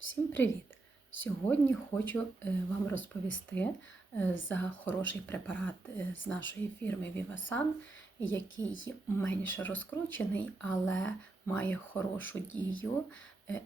Всім привіт! Сьогодні хочу е, вам розповісти е, за хороший препарат е, з нашої фірми Vivasan, який менше розкручений, але має хорошу дію,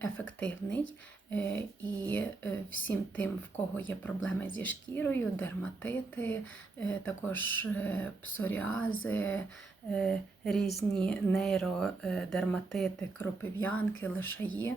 ефективний. І всім тим, в кого є проблеми зі шкірою, дерматити, також псоріази, різні нейродерматити, кропив'янки, лишаї.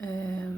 Е,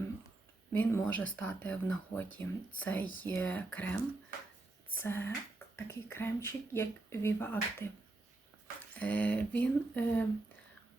Він може стати в нагоді. Це є крем, це такий кремчик, як Viva Active. Е, Він е,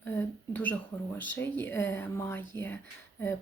е, дуже хороший, має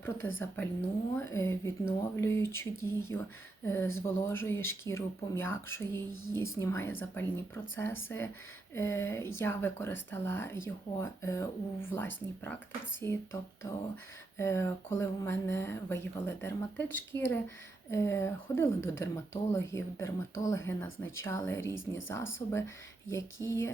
протизапальну, е, відновлюючу дію, е, зволожує шкіру, пом'якшує її, знімає запальні процеси. Е, Я використала його е, у власній практиці, тобто, е, коли у мене виявили дерматит шкіри, е, ходили до дерматологів, дерматологи назначали різні засоби, які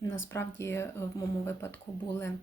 насправді в моєму випадку були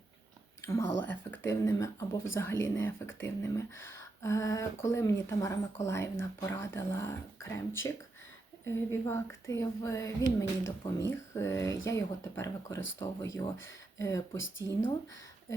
малоефективними або взагалі неефективними. Е, Коли мені Тамара Миколаївна порадила кремчик е, Вівактив, він мені допоміг. Е, Я його тепер використовую е, постійно. Е,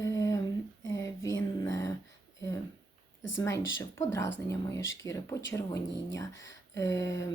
е, Він е, е, зменшив подразнення моєї шкіри, почервоніння, е, е,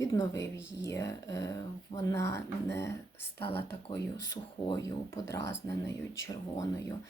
відновив її. е, Вона не стала такою сухою, подразненою, червоною.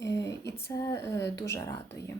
Е, І це е, дуже радує.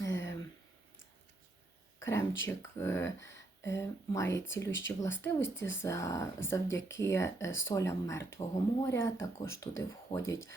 Е, Кремчик е, е, має цілющі властивості завдяки е, солям Мертвого моря. Також туди входять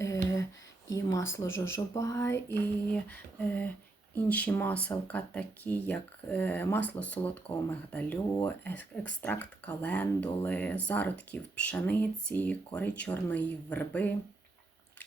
е, і масло жожоба, і е, інші маселка, такі як е, масло солодкого мигдалю, екстракт календули, зародків пшениці, кори чорної верби,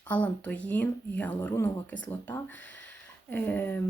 алантоїн, гіалуронова кислота е,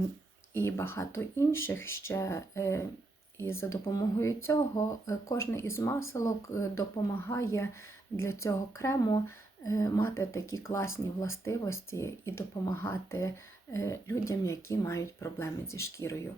і багато інших ще. е, І за допомогою цього кожне із маселок допомагає для цього крему мати такі класні властивості і допомагати е, людям, які мають проблеми зі шкірою.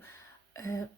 Е,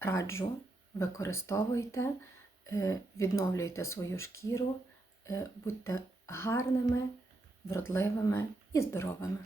Раджу, використовуйте, е, відновлюйте свою шкіру, е, будьте гарними, вродливими і здоровими.